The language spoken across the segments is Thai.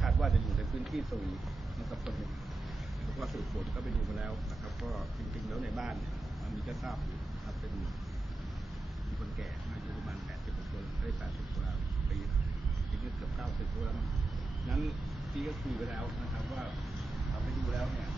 คาดว่าจะอยู่ในพื้นที่สวีนะครับคนหนึ่ง ก็สืบสวนก็ไปดูมาแล้วนะครับ ก็จริงๆแล้วในบ้านเนี่ยมันมีเจ้าทราบอยู่นะครับเป็นมีคนแก่อายุประมาณแปดสิบกว่าคนได้แปดสิบกว่าปีอายุเกือบเก้าสิบแล้วมั้งนั้นที่ก็คุยไปแล้วนะครับว่าเราไปดูแล้วเนี่ย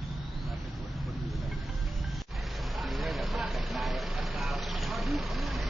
มาไปตรวจคนอยู่ในเราแสดง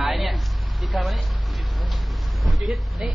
หมายเนี่ยคิดกันมานี่คิดนี่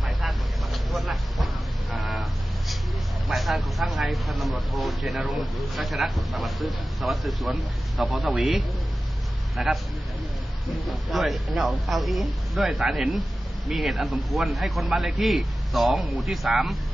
หมายท่านของมันทวนละอ่าหมายท่านของทั้งไทยพันตำรวจโทเชนรงค์รัชรัตน์สวัสดิ์สืบสวัสดิ์สืบสวนสพสวีนะครับ ด้วยหนองเปาอีด้วยสารเห็นมีเหตุอันสมควรให้คนบ้านเลขที่ 2 หมู่ที่ 3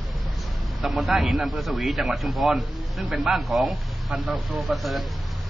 ตำบลท่าหินอำเภอสวีจังหวัดชุมพร ซึ่งเป็นบ้านของพันโทประเสริฐ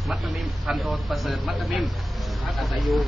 มัตตมิมพันโทประเสริฐมัตตมิมอาศัยอยู่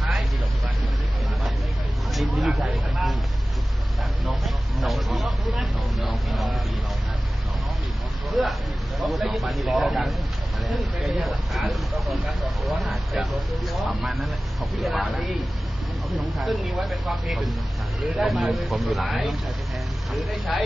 ท้ายที่หลบไปนี่นี่ใจน้องน้องน้องน้องน้องน้องน้องเพื่อได้ยินเสียงดังซึ่งเป็นพยานหลักฐานต่อการสอบสวนจะประมาณนั้นแหละขอบคุณมากซึ่งมีไว้เป็นความผิดหรือได้มาผมอยู่หลาย หรือได้ใช้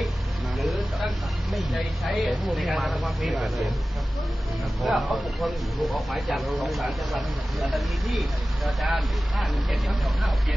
หรือตั้งไม่ได้ใช้ในการทำความผิดเพื่อเอาบุคคลถูกออกหมายจับของศาลจังหวัดปัตตานีที่อาจารย์517ทับ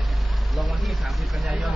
2567ลงวันที่ 30 กันยายน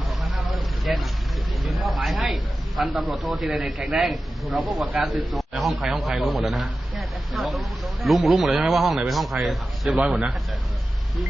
2567จึงมอบหมายให้พันตำรวจโทธีรเดชแข็งแรงรองผู้กำกับการสืบสวนในห้องใครห้องใครรู้หมดแล้วนะฮะน่าจะเข้ารู้ได้รู้รู้หมดเลยใช่ไหมว่าห้องไหนเป็นห้องใครเรียบร้อยหมดนะ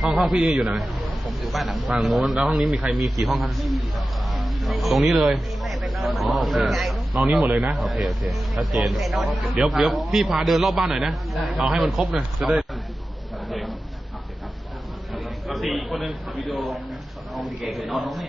ห้องห้องพี่อยู่ไหนผมอยู่บ้านหลังฝั่งโน้นแล้วห้องนี้มีใครมีกี่ห้องครับตรงนี้เลยที่แม่ไปน อนอ๋อโอเคใหญ่ลูกนอนนี้หมดเลยนะ โอเคโอเคชัดเจน เดี๋ยวเดี๋ยวพี่พาเดินรอบบ้านหน่อยนะ เอาให้มันครบนะจะได้สี่คนนึงวิดีโอเก๋ๆนอนตรงนี้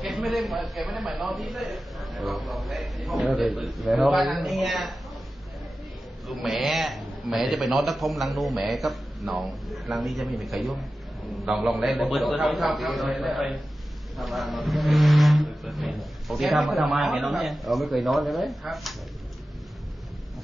แกไม่ได้มาแกไม่ได้มานอนที่เลยแล้วบ้านหลังนี้อะลูกแหม่แหม่จะไปนอนทักทมหลังนู้นแหม่กับน้องหลังนี้จะไม่มีใครยุ่งลองลองเล่นเปิดตัวทำทำไป ปกติทำทำมาเห็นน้องเนี่ยเราไม่เคยนอนใช่ไหมครับ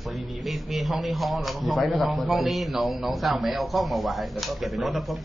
คนนี้มีมีมีห้องนี้ห้องแล้วก็ห้องมีไฟไหมครับห้องห้องนี้น้องน้องสาวแหม่เอาข้องมาไว้แล้วก็แกไปนอนทักทม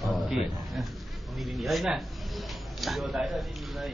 โอเคมีมีเฮ้ยน่ะโยนใจเธอที่มีเลย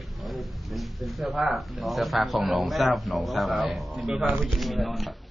เป็นเป็นเสื้อผ้าเสื้อผ้าของน้องสาวน้องสาวแหม่มีผ้าผู้หญิงมีนอนห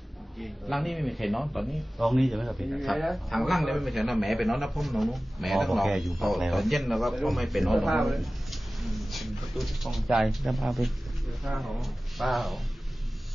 ลังนี้ไม่มีใครนอนตอนนี้ตรงนี้จะไม่กับพี่ครับทางหล่างเนี่ยไม่มีใครนอนแหม่ไปนอนทักทมน้องนู้นแหม่ทั้งน้องอ๋อแกอยู่ฝั่งแล้วตอนเย็นแล้วก็ก็ไม่ไปนอนตรงนู้นใจเรื่องผ้าไปเสื้อผ้าของป้าของ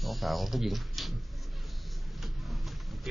น้องสาวของผู้หญิงเ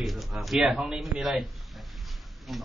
คลียร์ห้องนี้ไม่มีอะไร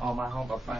ออกมาห้องต่อไป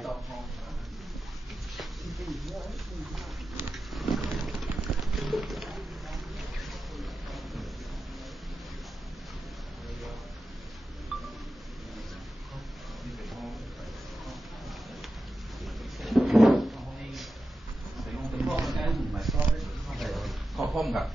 ข้อพ่อมครับ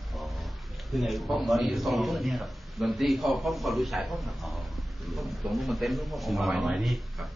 คือไงพ่อมตอนนี้สองทุ่มดนตรีข้อพ่อมก็รู้ฉายพ่อมครับพ่อมสองทุ่มมันเต็มทุ่มพ่อมมาไว้นี่ครับ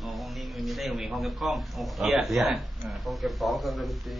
อ๋อห้องนี้ไม่มีได้มีห้องเก็บกล้องโอเคลียร์อ่าต้องเก็บของเครื่องดนตรี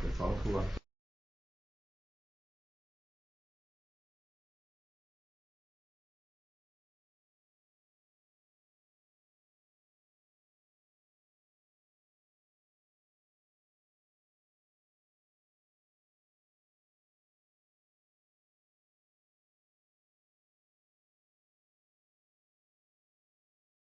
เก็บของครัว